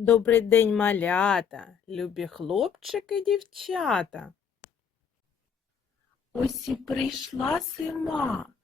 Добрий день, малята, любі хлопчики, дівчата. Ось і прийшла зима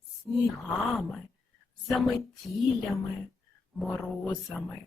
снігами, заметілями, морозами.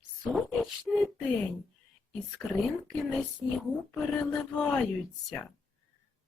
Сонячний день і скринки на снігу переливаються,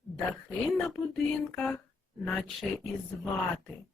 дахи на будинках, наче із вати,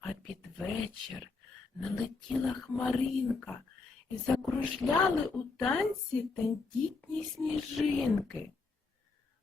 а під вечір налетіла хмаринка і закружляли у танці тендітні сніжинки.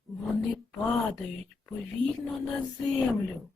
Вони падають повільно на землю,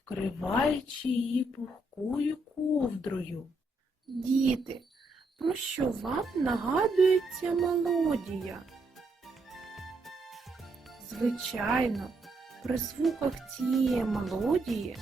вкриваючи її пухкою ковдрою. Діти, про що вам нагадує ця мелодія? Звичайно, при звуках цієї мелодії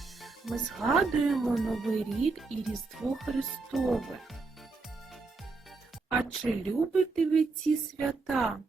ми згадуємо Новий рік і Різдво Христове. А чи любите ви ці свята?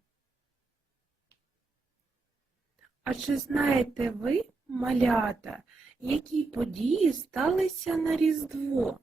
А чи знаєте ви, малята, які події сталися на Різдво?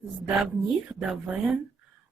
З давніх давен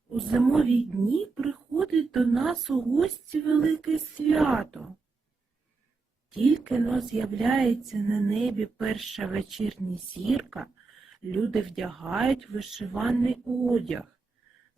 у зимові дні приходить до нас у гості велике свято. Тільки но з'являється на небі перша вечірня зірка, люди вдягають вишиваний одяг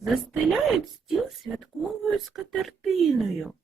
застеляють стіл святковою скатертиною,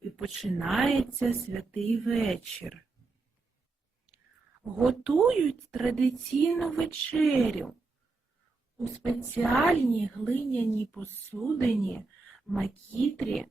і починається святий вечір. Готують традиційну вечерю. У спеціальній глиняній посудині макітрі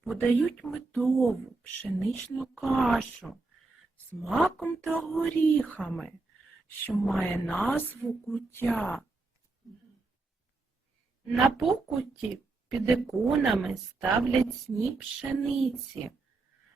подають медову пшеничну кашу з маком та горіхами, що має назву куття. На покуті під іконами ставлять сніп пшениці.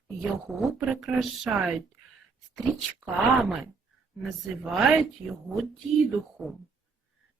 Його прикрашають стрічками, називають його дідухом.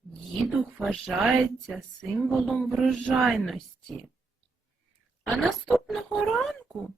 Дідух вважається символом врожайності. А наступного ранку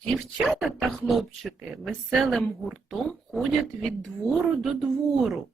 дівчата та хлопчики веселим гуртом ходять від двору до двору,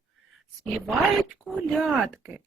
співають колядки,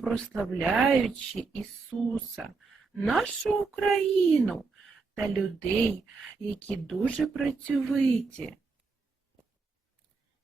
прославляючи Ісуса, нашу Україну та людей, які дуже працьовиті.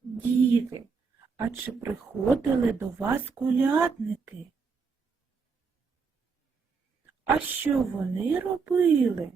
Діти, а чи приходили до вас колядники? А що вони робили?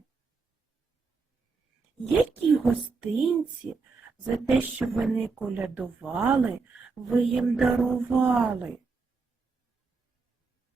Які гостинці за те, що вони колядували, ви їм дарували?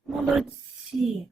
Молодці,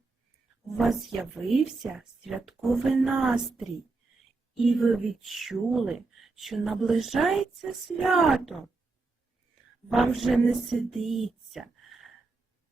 у вас з'явився святковий настрій, і ви відчули, що наближається свято. Вам вже не сидиться.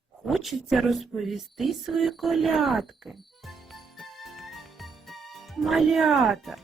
Хочеться розповісти свої колядки. Малята,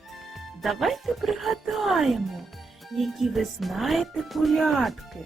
давайте пригадаємо, які ви знаєте колядки.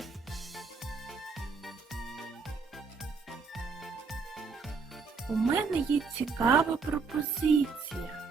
У мене є цікава пропозиція.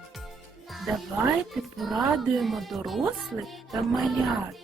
Давайте порадуємо дорослих та малят.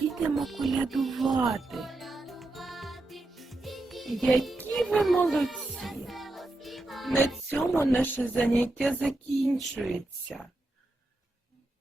Їдемо колядувати. Які ви молодці! На цьому наше заняття закінчується.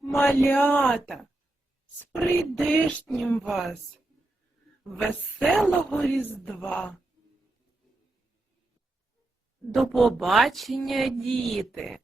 Малята, з прийдешнім вас, веселого Різдва! До побачення, діти!